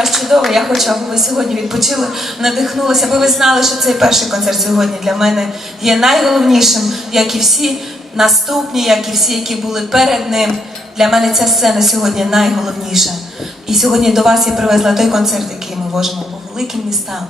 вас чудово. Я хочу, аби ви сьогодні відпочили, надихнулися, аби ви знали, що цей перший концерт сьогодні для мене є найголовнішим, як і всі наступні, як і всі, які були перед ним. Для мене ця сцена сьогодні найголовніша. І сьогодні до вас я привезла той концерт, який ми вожимо по великим містам.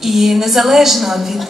І незалежно від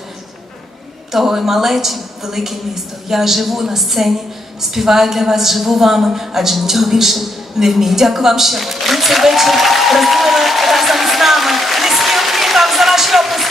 того малечі, велике місто. Я живу на сцені, співаю для вас, живу вами, адже нічого більше не вмію. Дякую вам, що ви цей вечір розділили разом з нами. Низький уклін вам за ваші описи.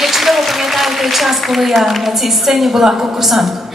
Я чудово пам'ятаю той час, коли я на цій сцені була конкурсанткою.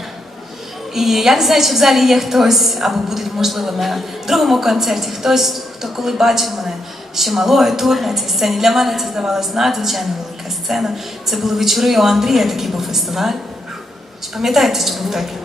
І я не знаю, чи в залі є хтось, або буде, можливо, на другому концерті, хтось, хто коли бачив мене ще малою тут на цій сцені. Для мене це здавалось надзвичайно велика сцена. Це були вечори у Андрія, такий був фестиваль. Чи пам'ятаєте, що був такий?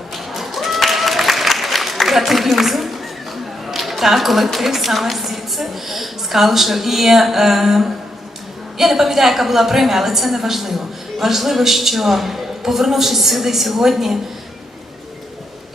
Брати блюзу. Так, колектив саме звідси, з Калушу. І е, я не пам'ятаю, яка була премія, але це не важливо. Важливо, що повернувшись сюди сьогодні,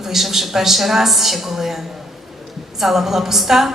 вийшовши перший раз, ще коли зала була пуста,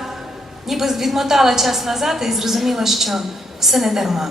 ніби відмотала час назад і зрозуміла, що все не дарма.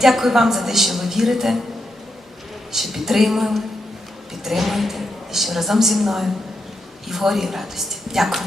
Дякую вам за те, що ви вірите, що підтримуєте, підтримуєте і що разом зі мною і в горі, і в радості. Дякую.